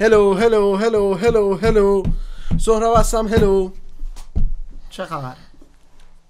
هلو هلو هلو هلو هلو سهراب هستم هلو چه خبر؟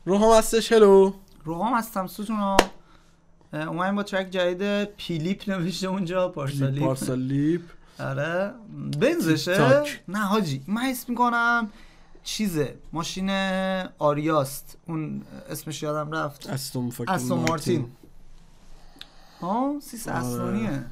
روحم هستش هلو روحام هستم ستونا اومدیم با ترک جدید پیلیپ نوشته اونجا پارسالیپ. پارسالیپ. آره. بنزشه. نه حاجی من حس می‌کنم چیزه ماشین آریاست. اون اسمش یادم رفت. استون مارتین ها سیس آره.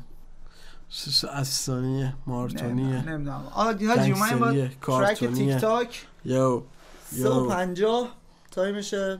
استانیه مارتونیه نمی‌دونم اومدیم با گنگستریه، ترک. تیک تاک یو سه و پنجاه. تایمشه.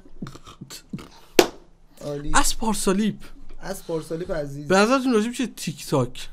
عالی. از پارسالیپ. از پارسالیپ عزیز. به نظرتون راجب چه تیک تاک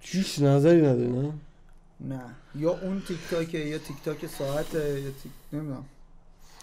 هیچ نظری نداری نه؟ نه. یا اون تیک تاکه یا تیک تاک ساعته یا تیک نمی‌دونم.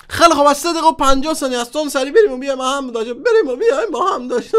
خیلی خب از سه دقیقه و 50 ثانیه از تون سری بریم و بیایم هم داشته بریم و بیایم با هم داشته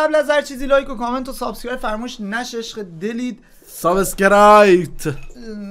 قبل از هر چیزی لایک و کامنت و سابسکرایب فرموش نشه عشق دلید. سابسکرایت.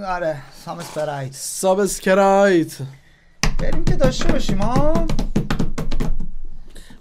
آره سامس برایت سابسکرایت. بریم که داشته باشیم ها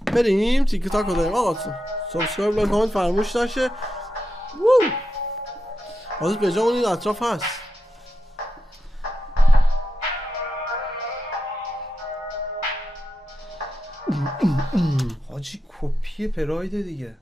بریم تیک تاک رو داریم. آقا subscribe like comment فراموش نشه. وو. به جا اون این اطراف هست. حاجی کپی پراید دیگه.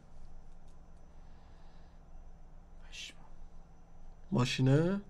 ماشینه؟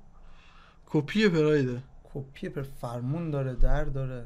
کپی پرایده کپی پر فرمون داره در داره.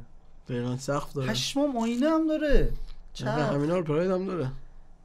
دقیقا سقف داره. پشمام آینه هم داره. دقیقا چپ همینا رو پراید هم داره.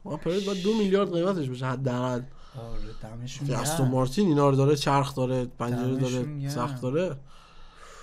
ما پراید باید دو میلیارد قیمتش بشه حداقل. آره دمشون گرم. مارتین اینا رو داره چرخ داره پنجره داره. سقف داره.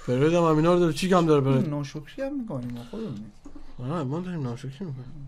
پراید هم همینا رو داره چی کم داره پراید؟ ناشکری هم می‌کنیم خودمون آره ما داریم ناشکری می‌کنیم.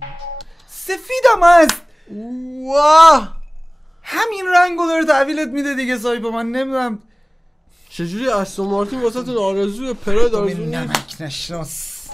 سفیدم هست. واه همین رنگو داره تحویلت میده دیگه سایپا من نمی‌دونم. چجوری استون مارتین واسه تون آرزوی پراید آرزو نیست؟ نمک نشناس.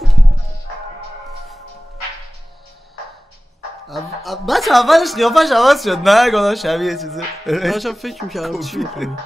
بچه اولش قیافش عوض شد. نه گناه شبیه چیزه. داشتم فکر می‌کردم چی می‌کنی.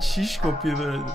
چیش کپی برده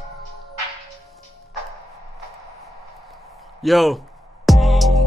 یو.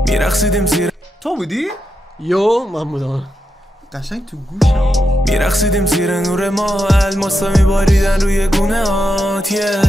میرقصیدیم زیر تو بودی؟ یو من بودم قشنگ تو گوشم میرقصیدیم زیر نور ما الماسا میباریدن روی گونه هات yeah.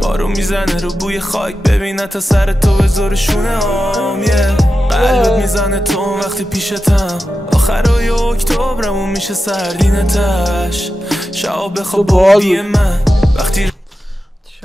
بارون می‌زنه رو بوی خاک ببینه تا سر تو به زور شونه هام yeah. قلبت می‌زنه تو اون وقتی پیشتم آخرای اکتبرمون میشه سردینتش شعب تو بخواب. من وقتی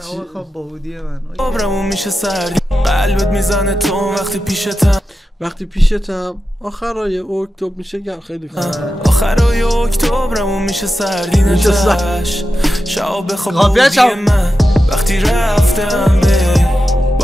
شما خواب باودی من. عمرمون میشه سردی. قلبت می‌زنه تو وقتی پیشتم. وقتی پیشتم آخرای اکتبر میشه گم خیلی خوب. آخرای اکتبرمون میشه میشه سردینتش شعب بخواب قافیه بودی. من. وقتی رفتم به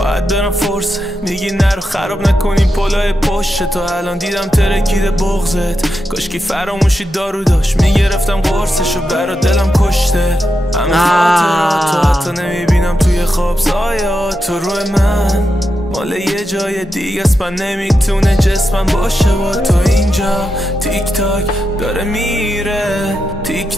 باید برم فرس میگی نرو خراب نکنیم پلای پشت. تو الان دیدم ترکیده بغزت کاشکی فراموشی دارو داشت. می‌گرفتم قرصشو برا دلم کشته. همه خاطرات تو حتی نمی‌بینم توی خواب. زایات تو روی من. مال یه جای دیگه است. من نمی‌تونه جسمم باشه با تو اینجا. تیک تاک داره میره. تیک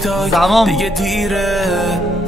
تاک زمان. دیگه دیره.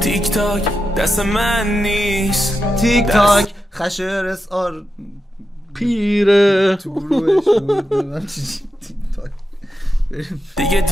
تیک تاک دست من نیست. تیک تاک خشر اس آر. پیره. تو بریم. دیگه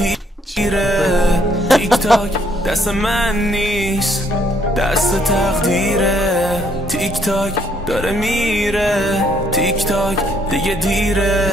دیره. تیک تاک. دست من نیست. دست تقدیره. تیک تاک. داره میره. تیک تاک. دیگه دیره.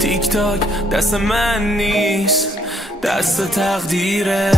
تیک تاک. دست من نیست. دست تقدیره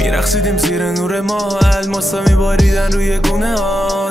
میرقصیدیم زیر نور ما الماسا میباریدن روی گونه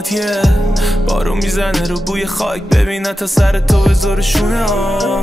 yeah. بارون می‌زنه رو بوی خاک ببینه تا سر تو به شونه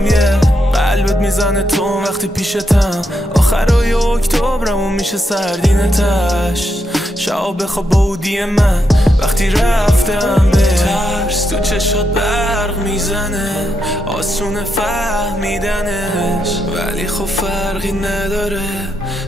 yeah. قلبت می‌زنه تو وقتی پیشتم. آخرای اکتبرمون میشه سردینتش شعب بخواب بودی من وقتی رفتم به ترس تو چشات برق می‌زنه. آسونه فهمیدنش ولی خب فرقی نداره.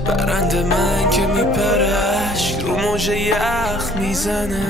برنده من که میپرش رو موج یخ می‌زنه.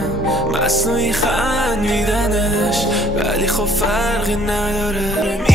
مصنوعی خندیدنش ولی خب فرقی نداره.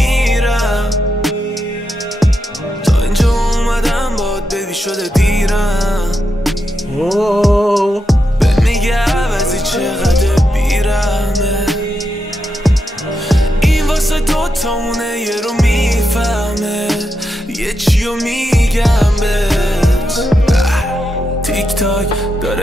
شده دیرم.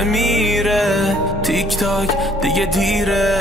داره میره تیک تاک دیگه دیره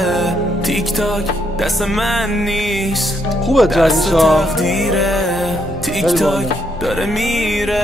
تیک تاک دست من نیست خوبه دست تقدیره تیک تاک. داره میره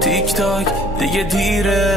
تیک تاک دیگه دیره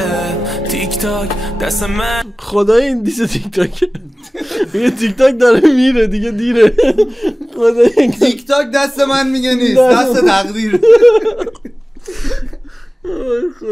تیک تاک دست من خدای این دیس تیک تاک میگه تیک تاک داره میره دیگه دیره خدای این تیک تاک دست من میگه نیست. دست تقدیر.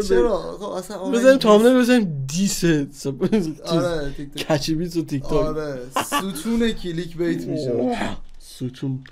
چرا؟ خب اصلا آهنگ بزنیم. تامنه بزنیم دیس آره تیک تاک. کچی بیت و تیک تاک. آره ستون کلیک بیت میشه. ستون.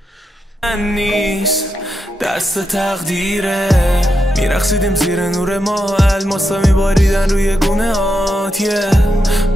من نیست. دست تقدیره. میرقصیدیم زیر نور ما الماسا میباریدن روی گونه yeah.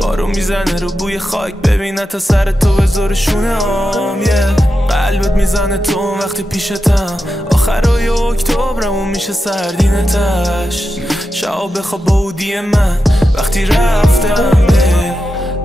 بارو می‌زنه رو بوی خاک. ببینه تا سر تو به زور شونه yeah. قلبت می‌زنه تو وقتی پیشتم. آخرای اکتبرمون میشه سردینتش. شعب بخواب با اودی من. وقتی رفتم به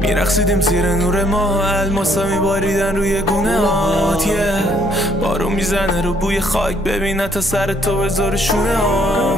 میرقصیدیم زیر نور ما الماسا میباریدن روی گونه هات yeah. بارو می‌زنه رو بوی خاک ببینه تا سر تو به زور شونه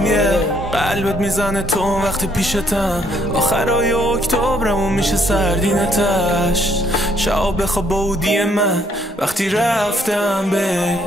yeah. قلبت می‌زنه تو وقتی پیشتم آخرای اکتبرمون میشه سردینتش شعب بخواب با اودی من وقتی رفتم به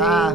آه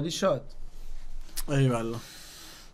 عالی شد ای والله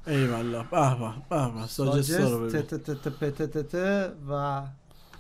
ای والله به به. به به رو ساجست ببین. ت و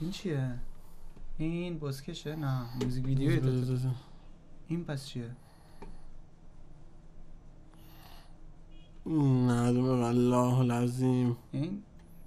این چیه؟ این بسکشه؟ نه موزیک ویدیو این پس چیه؟ نه دوم والله العظیم. این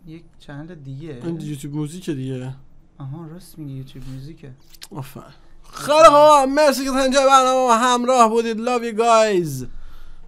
یک چنل دیگه. این یوتیوب موزیک دیگه. آها راست میگی یوتیوب موزیکه. آفرین خیلی خوب. مرسی که تا اینجا برنامه ما همراه بودید. Love you guys.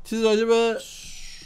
چیز راجع به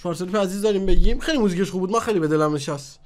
پارسالی عزیز داریم بگیم؟ خیلی موزیکش خوب بود. ما خیلی به دلم نشست.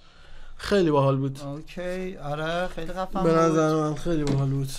خیلی باحال بود. اوکی. آره خیلی خفن به. نظر من خیلی باحال بود.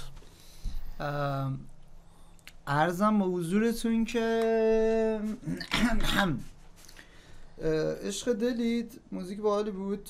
ارزم به حضورتون که عشق دلید. موزیک باحالی بود.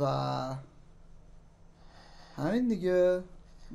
و همین دیگه.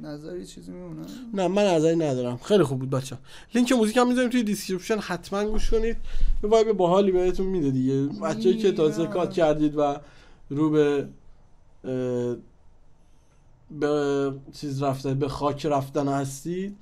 نظری چیزی میمونه؟ نه من نظری ندارم. خیلی خوب بود بچه لینک موزیک هم می‌ذاریم توی description حتما گوش کنید. یه vibe باحالی بهتون میده دیگه. بچه‌ای که تازه. کات کردید و رو به به چیز رفته به خاک رفتن هستید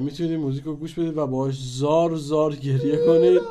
می‌تونید موزیک رو گوش بدید و باهاش زار زار گریه کنید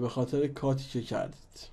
به خاطر کاتی که کردید.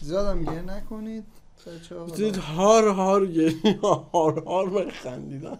زیادم گریه نکنید. بچه‌ها. می‌تونید هار هار گریه هار هار بخندیدن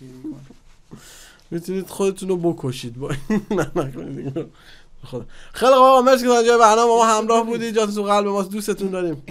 گریه کن. می‌تونید خودتون رو بکشید. با این. خدا خیلی آقا مرسی که تا اینجا برنامه ما همراه بودید. جاتون تو قلب ما دوستتون داریم.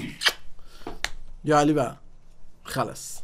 یا علی و خلص